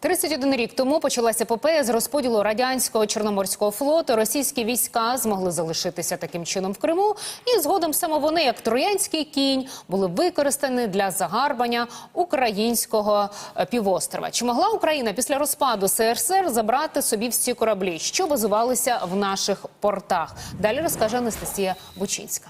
31 рік тому почалася епопея з розподілу радянського чорноморського флоту. Російські війська змогли залишитися таким чином в Криму, і згодом саме вони, як троянський кінь, були використані для загарбання українського е, півострова. Чи могла Україна після розпаду СРСР забрати собі всі кораблі, що базувалися в наших портах? Далі розкаже Анастасія Бучинська.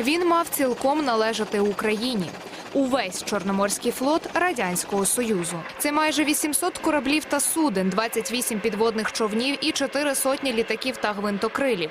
Він мав цілком належати Україні. Увесь Чорноморський флот Радянського Союзу. Це майже 800 кораблів та суден, 28 підводних човнів і 4 сотні літаків та гвинтокрилів.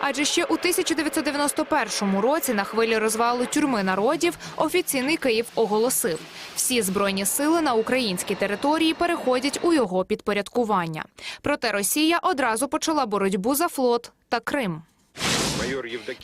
Адже ще у 1991 році на хвилі розвалу тюрми народів офіційний Київ оголосив: всі збройні сили на українській території переходять у його підпорядкування. Проте Росія одразу почала боротьбу за флот та Крим.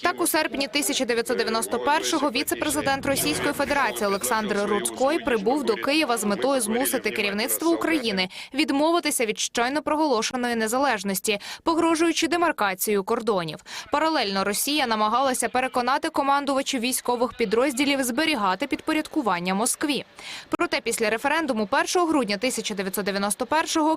Так, у серпні 1991-го віце-президент Російської Федерації Олександр Руцькой прибув до Києва з метою змусити керівництво України відмовитися від щойно проголошеної незалежності, погрожуючи демаркацією кордонів. Паралельно Росія намагалася переконати командувачів військових підрозділів зберігати підпорядкування Москві. Проте після референдуму 1 грудня 1991-го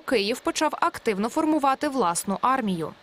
Київ почав активно формувати власну армію.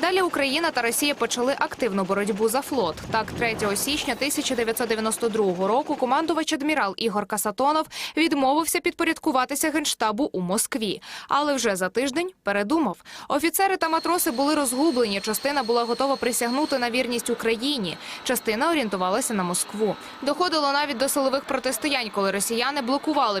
Далі Україна та Росія почали активну боротьбу за флот. Так, 3 січня 1992 року командувач адмірал Ігор Касатонов відмовився підпорядкуватися генштабу у Москві, але вже за тиждень передумав. Офіцери та матроси були розгублені. Частина була готова присягнути на вірність Україні. Частина орієнтувалася на Москву. Доходило навіть до силових протистоянь, коли росіяни блокували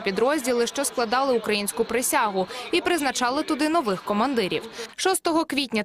підрозділи, що складали українську присягу, і призначали туди нових командирів. 6 квітня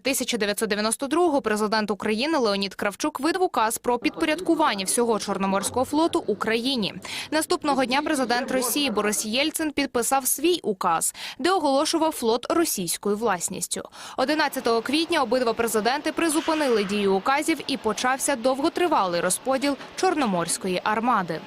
1992-го президент України Леонід Кравчук видав указ про підпорядкування всього Чорноморського флоту Україні. Наступного дня президент Росії Борис Єльцин підписав свій указ, де оголошував флот російською власністю. 11 квітня обидва президенти призупинили дію указів і почався довготривалий розподіл Чорноморської армади.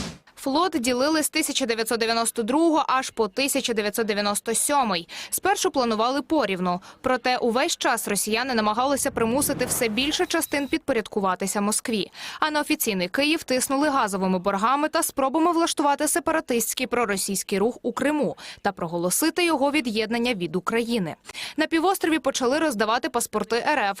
Флот ділили з 1992 аж по 1997. Спершу планували порівну. Проте увесь час росіяни намагалися примусити все більше частин підпорядкуватися Москві. А на офіційний Київ тиснули газовими боргами та спробами влаштувати сепаратистський проросійський рух у Криму та проголосити його від'єднання від України. На півострові почали роздавати паспорти РФ.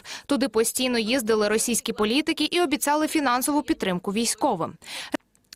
Туди постійно їздили російські політики і обіцяли фінансову підтримку військовим.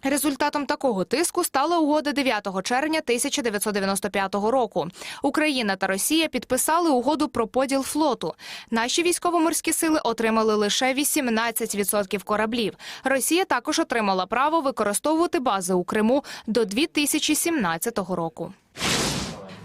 Результатом такого тиску стала угода 9 червня 1995 року. Україна та Росія підписали угоду про поділ флоту. Наші військово-морські сили отримали лише 18% кораблів. Росія також отримала право використовувати бази у Криму до 2017 року.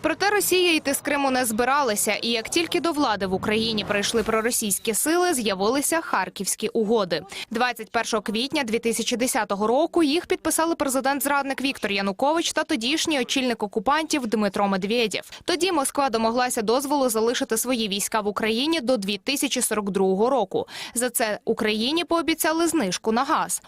Проте Росія йти з Криму не збиралася, і як тільки до влади в Україні прийшли проросійські сили, з'явилися харківські угоди. 21 квітня 2010 року їх підписали президент-зрадник Віктор Янукович та тодішній очільник окупантів Дмитро Медведєв. Тоді Москва домоглася дозволу залишити свої війська в Україні до 2042 року. За це Україні пообіцяли знижку на газ.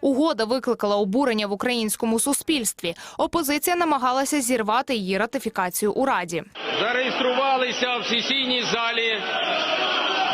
Угода викликала обурення в українському суспільстві. Опозиція намагалася зірвати її ратифікацію у Раді. Зареєструвалися в сесійній залі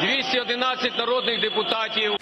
211 народних депутатів.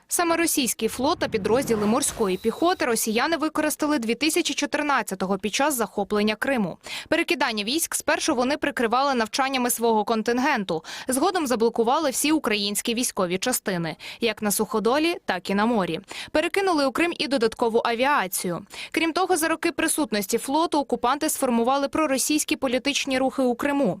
Саме російський флот та підрозділи морської піхоти росіяни використали 2014-го під час захоплення Криму. Перекидання військ спершу вони прикривали навчаннями свого контингенту. Згодом заблокували всі українські військові частини, як на суходолі, так і на морі. Перекинули у Крим і додаткову авіацію. Крім того, за роки присутності флоту окупанти сформували проросійські політичні рухи у Криму.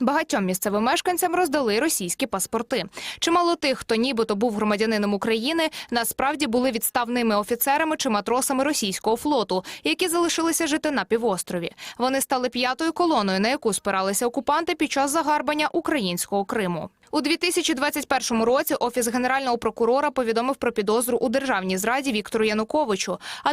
Багатьом місцевим мешканцям роздали російські паспорти. Чимало тих, хто нібито був громадянином України, насправді були відставними офіцерами чи матросами російського флоту, які залишилися жити на півострові. Вони стали п'ятою колоною, на яку спиралися окупанти під час загарбання українського Криму. У 2021 році офіс генерального прокурора повідомив про підозру у державній зраді Віктору Януковичу. А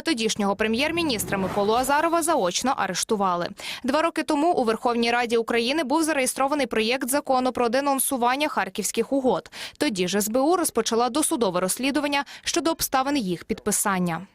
тодішнього прем'єр-міністра Миколу Азарова заочно арештували. Два роки тому у Верховній Раді України був зареєстрований проєкт закону про денонсування харківських угод. Тоді ж СБУ розпочала досудове розслідування щодо обставин їх підписання.